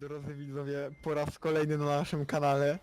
Drodzy widzowie, po raz kolejny na naszym kanale.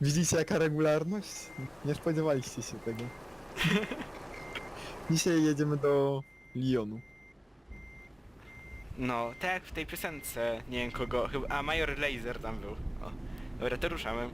Widzicie jaka regularność? Nie spodziewaliście się tego. Dzisiaj jedziemy do Lyonu. No, tak jak w tej piosence, nie wiem kogo, chyba, a Major Laser tam był. O, dobra, to ruszamy.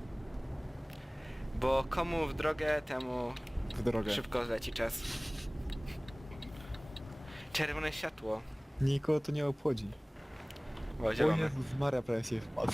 Bo komu w drogę, temu W drogę. szybko zleci czas. Czerwone światło. Nikogo to nie obchodzi. O, O. Jezus Maria, prawie się wpadł.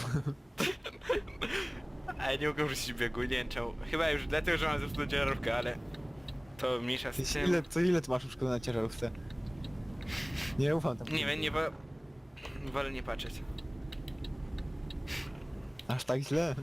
Ale nie mogę wrócić biegu, nie wiem czemu. Chyba już dlatego, że mam zepsutą ciężarówkę, ale... To mniejsza z tym. ile, co ile ty masz szkoły na ciężarówce? Nie ufam tam. Nie wiem, nie wo... Wolę nie patrzeć. Aż tak źle?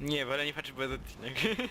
Nie, wolę nie patrzeć, bo jest odcinek.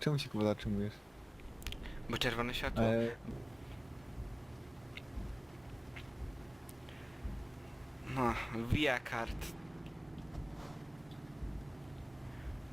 Czemu się kurwa zatrzymujesz? Bo czerwone światło. E, No, via kart.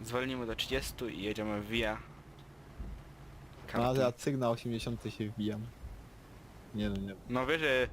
Zwolnimy do 30 i jedziemy via no, ale ja sygnał 80 się wbijam. Nie no nie. No wiesz, że,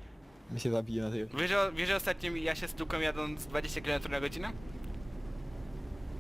My się zabije na tej... wiesz, że, wiesz, że ostatnio ja się stukłem jadąc 20 km na godzinę?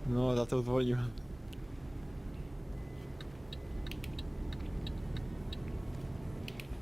No, za to zwolniłem.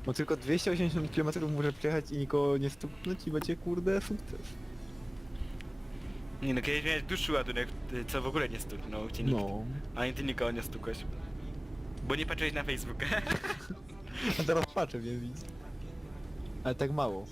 Bo tylko 280 km może przejechać i nikogo nie stuknąć i będzie kurde sukces. Nie no, kiedyś miałeś dłuższy ładunek, co w ogóle nie stuknął cię nikt. No. Ani ty nikogo nie stukłeś. Bo nie patrzyłeś na Facebooka. A teraz patrzę, wiem widz. Ale tak mało.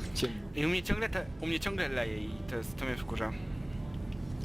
Ale ciemno. I u mnie ciągle te, u mnie ciągle leje i to jest, to mnie wkurza.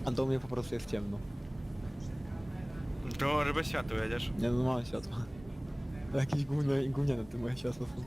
A do mnie po prostu jest ciemno. To może bez światła jedziesz. Nie no mam światła. Jakieś gówno, gówniane te moje światła są.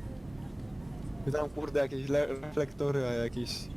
I Tam kurde jakieś le- reflektory, a jakieś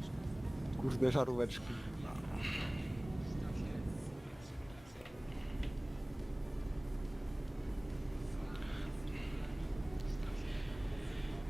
kurde żaróweczki.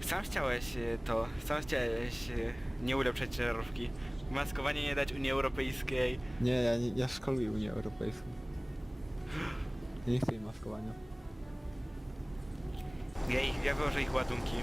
Sam chciałeś e, to, sam chciałeś e, nie ulepszać ciężarówki. Maskowanie nie dać Unii Europejskiej. Nie, ja, nie, ja szkaluję Unię Europejską. Ja nie chcę jej maskowania. Ja, ich, ja wyłożę ich ładunki.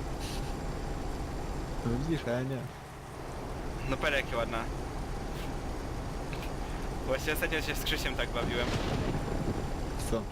No widzisz, a ja nie. No parę jakie ładna. Właśnie ostatnio się z Krzysiem tak bawiłem. Co?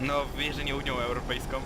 No w jeżdżenie Unią Europejską.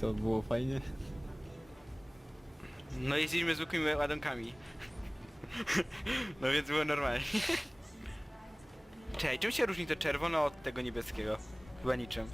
Co, było fajnie? No jeździliśmy zwykłymi ładunkami. no więc było normalnie. Czekaj, czym się różni to czerwono od tego niebieskiego? Chyba niczym.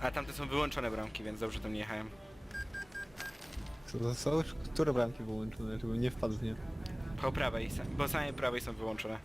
A tamte są wyłączone bramki, więc dobrze tam nie jechałem. Co to są? Które bramki wyłączone, żeby nie wpadł w nie? Po prawej, sa- po samej prawej są wyłączone.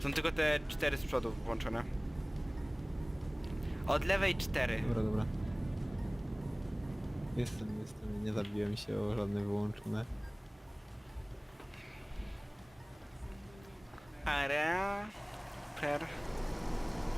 Są tylko te cztery z przodu włączone. Od lewej cztery. Dobra, dobra. Jestem, jestem, nie zabiłem się o żadne wyłączone. Area per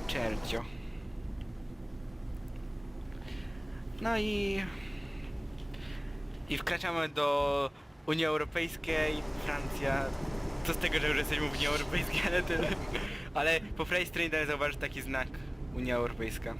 Cercio. No i... I wkraczamy do Unii Europejskiej, Francja. Co z tego, że już jesteśmy w Unii Europejskiej, ale tyle. Ale po prawej stronie zauważysz taki znak Unia Europejska.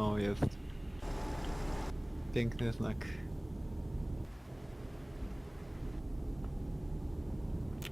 No, jest. Piękny znak.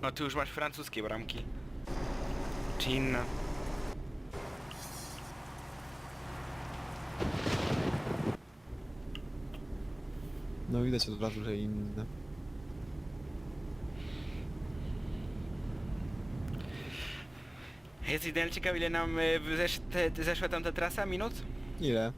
No tu już masz francuskie bramki. Czy inne. No widać od razu, że inne. Jest idealnie ciekaw ile nam y, zesz te, te zeszła tam ta trasa minut? Ile?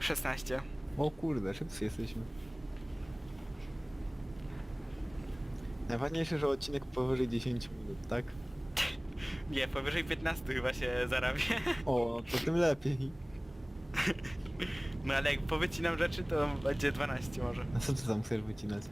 16. O kurde, szybcy jesteśmy. Najważniejsze, że odcinek powyżej 10 minut, tak? Nie, powyżej 15 chyba się zarabia. O, to tym lepiej. No ale jak powycinam rzeczy, to będzie 12 może. A co ty tam chcesz wycinać?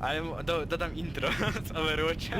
Ale do, dodam intro z Overwatcha.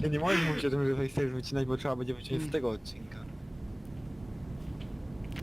Ja nie mogę mówić o tym, że chcesz wycinać, bo trzeba będzie wyciąć z tego odcinka.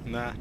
Na.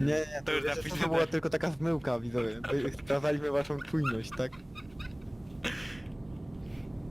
Nie, nie, to, To już napisz, to, była tylko taka zmyłka, widzowie. By- Sprawdzaliśmy waszą czujność, tak?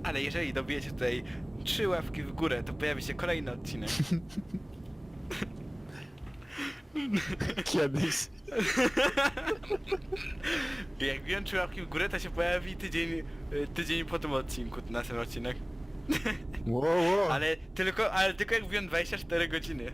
Ale jeżeli dobijecie tutaj trzy ławki w górę, to pojawi się kolejny odcinek. Kiedyś. Jak wbiłem trzy łapki w górę, to się pojawi tydzień, y, tydzień po tym odcinku, na ten odcinek. Wow, wow. Ale tylko, ale tylko jak wbiłem 24 godziny.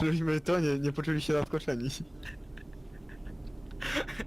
Żebyśmy to nie, nie poczuli się zaskoczeni.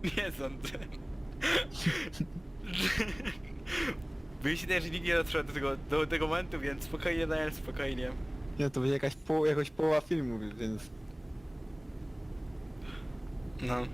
Nie sądzę. Myślę, że nikt nie dotrwał do tego, do tego momentu, więc spokojnie, Daniel, spokojnie. Nie, to będzie jakaś po, jakoś połowa filmu, więc... No.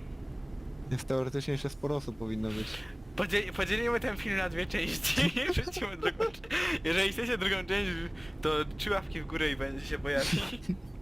Więc teoretycznie jeszcze sporo osób powinno być. Podziel, podzielimy ten film na dwie części i wrzucimy drugą część. Jeżeli chcecie drugą część, to trzy łapki w górę i będzie się pojawi.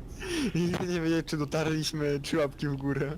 I nie wiedzieć, czy dotarliśmy trzy łapki w górę.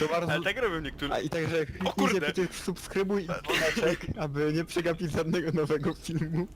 To bardzo... Ale tak robią niektórzy. A i także kurde! kliknijcie subskrybuj i dzwoneczek, aby nie przegapić żadnego nowego filmu.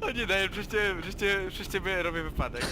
O nie, Daniel, przez ciebie, przez ciebie, przez ciebie robię wypadek.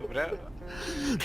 Dobra?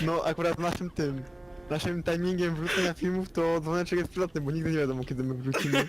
No akurat naszym tym, naszym timingiem wrzucenia filmów to dzwoneczek jest przydatny, bo nigdy nie wiadomo kiedy my wrócimy.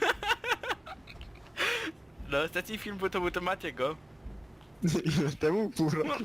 No ostatni film był to był to Matiego. Ile temu? Pół roku.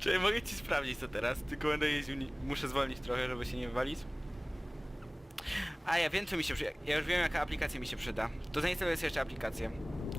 Czyli mogę ci sprawdzić to teraz, tylko będę jeździł, ni- muszę zwolnić trochę, żeby się nie wywalić. A ja wiem co mi się przyda. Ja już wiem jaka aplikacja mi się przyda. To zainstaluję sobie jeszcze aplikację.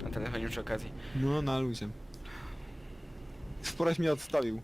Na telefonie przy okazji. No na luzie. Sporoś mnie odstawił.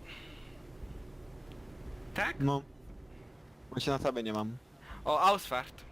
Tak? No. Bo się na tabie nie mam. O, Ausfahrt.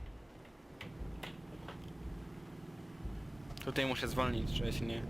Tutaj muszę zwolnić, żeby się nie...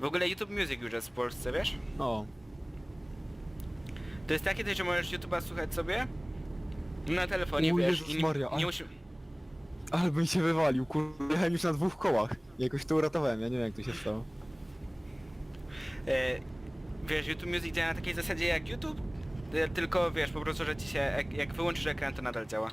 W ogóle YouTube Music już jest w Polsce, wiesz? O. To jest takie że możesz YouTube'a słuchać sobie na telefonie, O wiesz, Jezus i nie, Maria, nie ale- musi... Ale bym się wywalił, kurde, jechałem już na dwóch kołach. Jakoś to uratowałem, ja nie wiem jak to się stało. E, wiesz, YouTube Music działa na takiej zasadzie jak YouTube, e, tylko wiesz, po prostu, że ci się, jak, jak wyłączysz ekran, to nadal działa.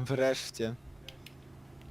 Wreszcie.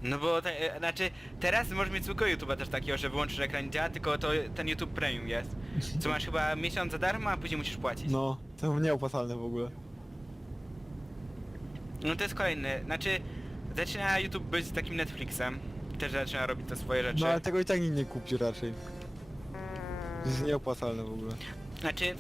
No bo, te, e, znaczy, teraz możesz mieć zwykłego YouTube'a też takiego, że wyłączysz ekran i działa, tylko to ten YouTube Premium jest. Co masz chyba miesiąc za darmo, a później musisz płacić. No, to nieopłacalne w ogóle. No to jest kolejny, znaczy, zaczyna YouTube być takim Netflixem. Też zaczyna robić te swoje rzeczy. No ale tego i tak nikt nie kupi raczej. To jest nieopłacalne w ogóle. Znaczy,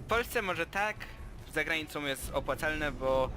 w Polsce może tak, za granicą jest opłacalne, bo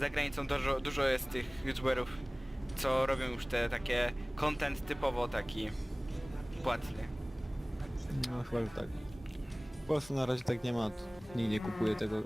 za granicą dużo, dużo jest tych youtuberów, co robią już te takie content typowo taki płatny. No chyba że tak. W Polsce na razie tak nie ma, nikt nie kupuje tego.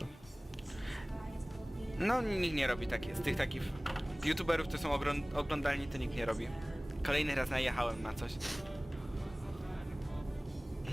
No nikt nie robi takie, z tych takich youtuberów, co są ogron- oglądalni, to nikt nie robi. Kolejny raz najechałem na coś.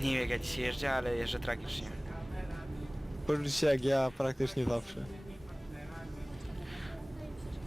Nie wiem jak ja dzisiaj jeżdżę, ale jeżdżę tragicznie. Poczuć się jak ja praktycznie zawsze.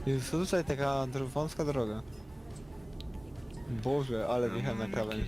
Jest tutaj taka dro- wąska droga. Boże, ale wjechałem na krawędź.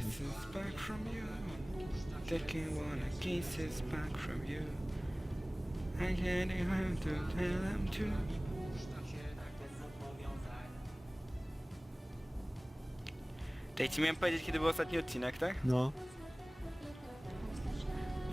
Taking one kisses back from you. I can't even to tell them to. Cześć, ci miałem powiedzieć kiedy był ostatni odcinek, tak? No.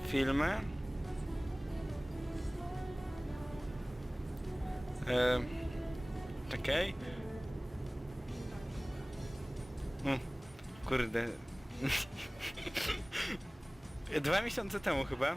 Filmy. Ehm. Czekaj. Mm, kurde. Dwa miesiące temu chyba.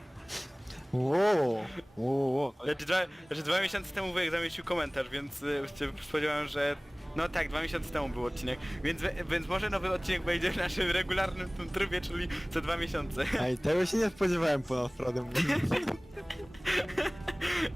Wow, wow, wow. Znaczy dwa, znaczy dwa miesiące temu wujek zamieścił komentarz, więc y, się spodziewałem, że... No tak, dwa miesiące temu był odcinek, więc, więc może nowy odcinek wejdzie w naszym regularnym tym trybie, czyli co dwa miesiące. Ej, tego się nie spodziewałem po mówiąc.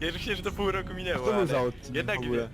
Ja już myślę, że to pół roku minęło, Co to był ale za odcinek jednak w ogóle? nie.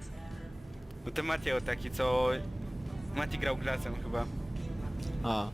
No to Mateo taki, co... Mati grał gracem chyba. A.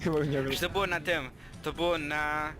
Chyba nie Już oglądałem. to było na tym, to było na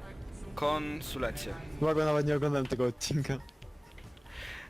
konsulacie. Chyba go nawet nie oglądałem tego odcinka.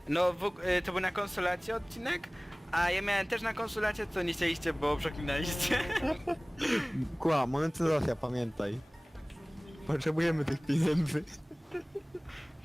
No w, og- y, to był na konsulacie odcinek, a ja miałem też na konsulacie, co nie chcieliście, bo przeklinaliście. Kła, monetyzacja, pamiętaj. Potrzebujemy tych pieniędzy.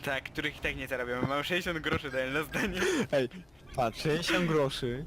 Tak, których i tak nie zarabiamy. Mam 60 groszy daję na zdanie. Ej, patrz, 60 groszy.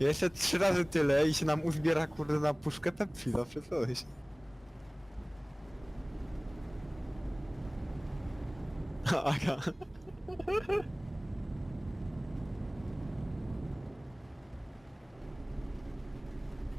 Jeszcze trzy razy tyle i się nam uzbiera kurde na puszkę Pepsi, zawsze coś. Aga.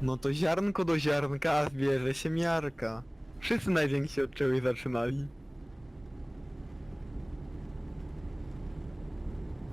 No to ziarnko do ziarnka, a zbierze się miarka. Wszyscy najwięksi od czegoś zaczynali.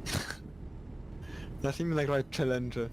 Zacznijmy nagrywać challenge.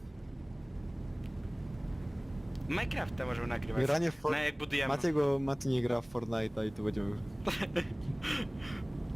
Minecrafta możemy nagrywać. Granie w For... No jak budujemy. Macie go, Mati nie gra w Fortnite'a i tu będziemy...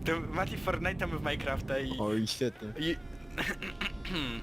To Mati w Fortnite'a, my w Minecrafta i... Oj, świetnie. i...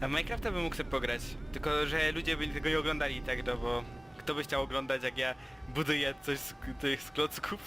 A w Minecrafta bym mógł sobie pograć, tylko że ludzie by tego nie oglądali tak, no bo kto by chciał oglądać jak ja buduję coś z tych z klocków?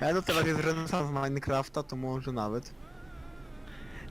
Ale no teraz jest renesans Minecrafta, to może nawet.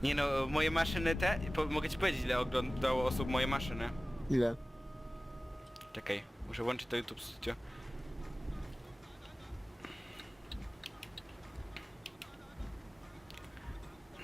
Nie no, moje maszyny te, po, mogę ci powiedzieć ile oglądało osób moje maszyny. Ile? Czekaj, muszę włączyć to YouTube Studio.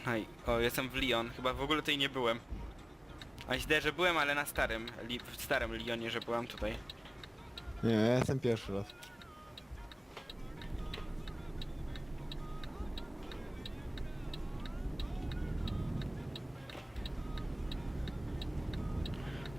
Hej, o jestem w Lyon, chyba w ogóle tutaj nie byłem. A źle, że byłem, ale na starym, li, w starym Lyonie, że byłem tutaj. Nie, ja jestem pierwszy raz.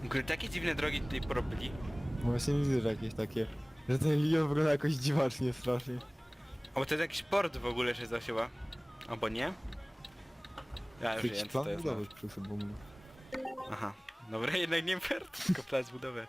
Ogóle takie dziwne drogi tutaj porobili. Właśnie widzę, że jakieś takie... Że ten Lyon wygląda jakoś dziwacznie strasznie. O, bo to jest jakiś port w ogóle, że zasiła. Albo nie? Ja już Jakiś wiem co plan to jest. budowy przy sobą. Aha. Dobra, jednak nie port, tylko plac budowy.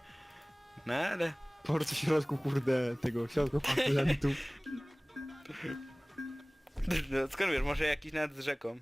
No ale... Port w środku, kurde, tego, w środku kontynentu. No, skąd wiesz, może jakiś nad rzeką.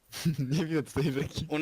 nie widać tej rzeki. U,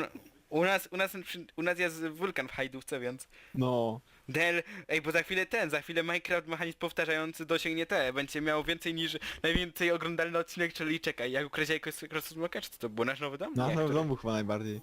u nas, u nas, u nas jest wulkan w Hajdówce, więc... No. Del, ej, bo za chwilę ten, za chwilę Minecraft mechanizm powtarzający dosięgnie te, będzie miał więcej niż najwięcej oglądalny odcinek, czyli czekaj, jak z Krasnodmoka, czy co to był nasz nowy dom? Na Nie, naszym który? domu chyba najbardziej.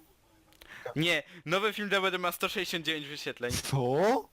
Nie, nowy film DVD ma 169 wyświetleń. Co?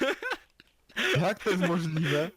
Jak to jest możliwe?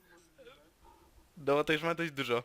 No to już ma dość dużo.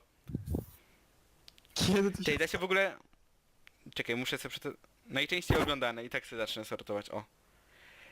Kiedy to się... Da się w ogóle... Czekaj, muszę sobie przeto... Najczęściej oglądane i tak sobie zacznę sortować, o.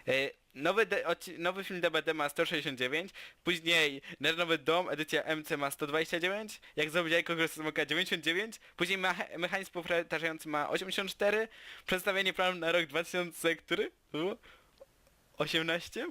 E, nowy, de, nowy film DBD ma 169, później Nasz Nowy Dom, edycja MC ma 129, Jak zrobić jajko Smoka 99, później mecha- Mechanizm powtarzający ma 84, Przedstawienie planu na rok 2000, który? Było? 18?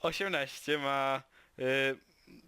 18 ma... y,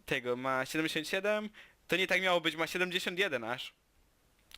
tego, ma 77, to nie tak miało być, ma 71 aż.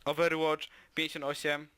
Overwatch 58.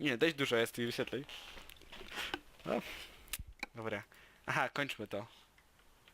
Nie, dość dużo jest tych wyświetleń. No. Dobra. Aha, kończmy to.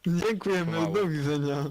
Dziękujemy, Pomału. do widzenia.